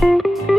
Música